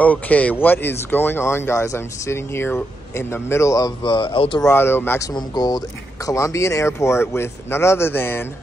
Okay, what is going on, guys? I'm sitting here in the middle of uh, El Dorado Maximum Gold Colombian Airport with none other than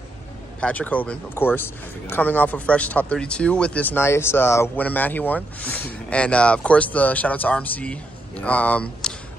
Patrick Hoban, of course, coming off a fresh top 32 with this nice uh, Winamax he won. and uh, of course, the shout out to RMC. Yeah. Um,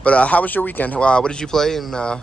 but uh, how was your weekend? Uh, what did you play and uh,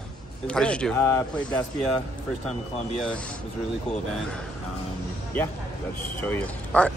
how did you good. do? Uh, I played Despia, first time in Colombia. It was a really cool event. Um, yeah, let's show you. All right.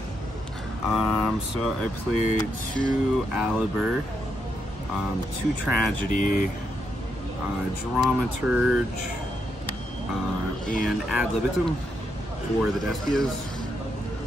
Um, so I played two Aluber, um, two Tragedy, uh, Dramaturge, uh, and Ad Libitum for the Despias.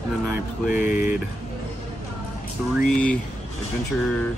And then I played three Adventure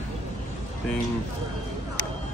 thing,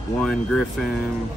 one Griffin.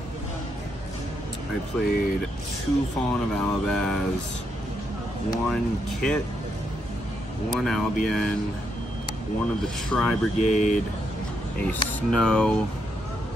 I played two Fallen of Albaz, one Kit, one Albion, one of the Tri Brigade, a Snow,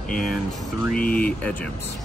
and three Edgems.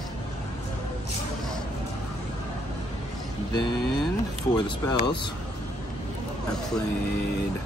Then for the spells, I played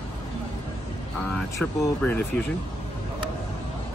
uh, triple Branded Fusion.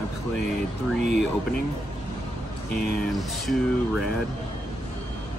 I played three opening and two red.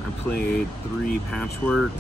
I played three patchwork,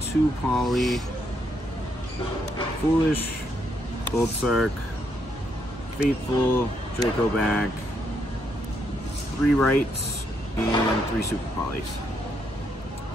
two poly, foolish, gold sark, faithful, Dracoback, three rights, and three super polys.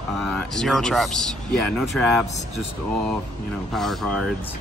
Uh, Zero was- traps. Yeah, no traps, just all you know power cards.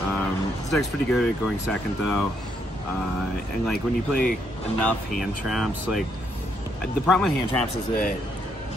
Um, this deck's pretty good at going second though, uh, and like when you play enough hand traps, like the problem with hand traps is that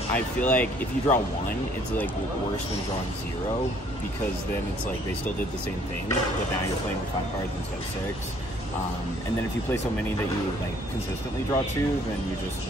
I feel like if you draw one, it's like worse than drawing zero because then it's like they still did the same thing, but now you're playing with five cards instead of six. Um, and then if you play so many that you like consistently draw two, then you just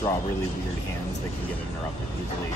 draw really weird hands that can get interrupted easily.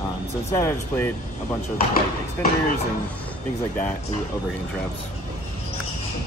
Um, so instead, I just played a bunch of like extenders and things like that over hand traps.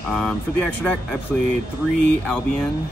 Um, for the extra deck, I played three Albion.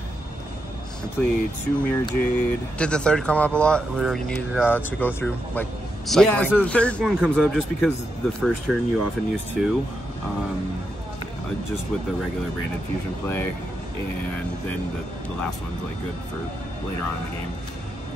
I played two Mirrorjade. Did the third come up a lot where you needed uh, to go through like cycling? Yeah, so the third one comes up just because the first turn you often use two, um, uh, just with the regular branded fusion play, and then the, the last one's like good for later on in the game.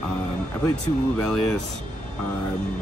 Um, I played two Lubellion, um,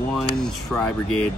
one Tri Brigade.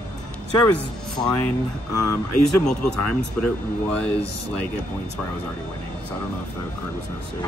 Tri was fine. Um, I used it multiple times, but it was like at points where I was already winning, so I don't know if the card was necessary.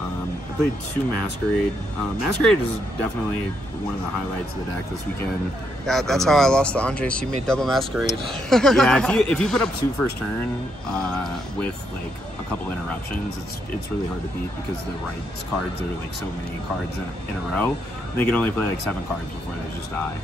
Um, I played two Masquerade. Um, Masquerade is definitely one of the highlights of the deck this weekend. Yeah, that's how I lost to Andres. You made double masquerade. yeah, if you if you put up two first turn uh, with like a couple interruptions, it's it's really hard to beat because the rights cards are like so many cards in, in a row. They can only play like seven cards before they just die.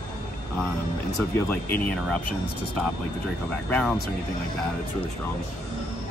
Um, and so if you have like any interruptions to stop like the Dracoback bounce or anything like that, it's really strong.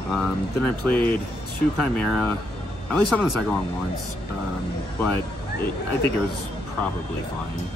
Um, then I played two Chimera. I only summoned the second one once, um, but it, I think it was probably fine.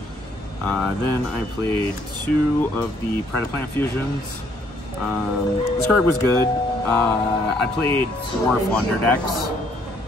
Uh, then I played two of the Predaplant fusions. Um, this card was good. Uh, I played four Flunder decks,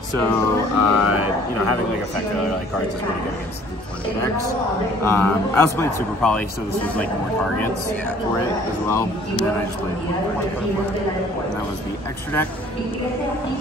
so uh, you know having like effective like cards is pretty good against the decks. Um, I also played Super Poly, so this was like more targets for it as well. And then I just played and that was the extra deck.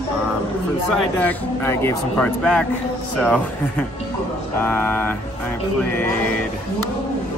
Um, for the side deck, I gave some cards back, so uh, I played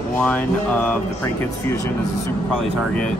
one of the Prank Kids Fusion as a super poly target.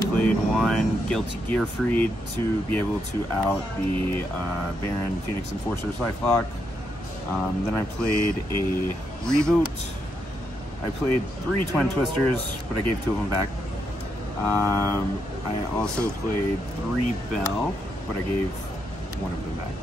I played one Guilty Gearfried to be able to out the uh, Baron Phoenix Enforcer's Lifelock. Um, then I played a Reboot. I played three Twin Twisters, but I gave two of them back. Um, I also played three Bell, but I gave one of them back.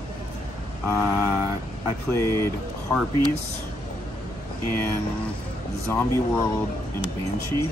Uh, I played Harpies in Zombie World and Banshee,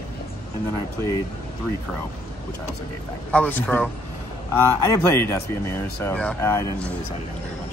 and then I played three Crow, which I also gave back. How was Crow? Uh, I didn't play any Despia Mirror, so Yeah. uh, I didn't really decide it down very much.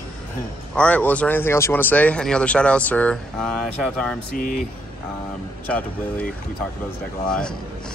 All right. Well, is there anything else you want to say? Any other shout outs or? Uh, shout out to RMC. Um, shout out to Blilly. We talked about this deck a lot.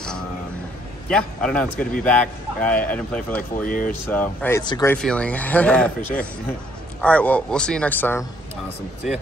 Um, yeah, I don't know. It's good to be back. I, I didn't play for like four years, so Right. It's a great feeling. yeah, for sure. All right. Well, we'll see you next time. awesome. See ya.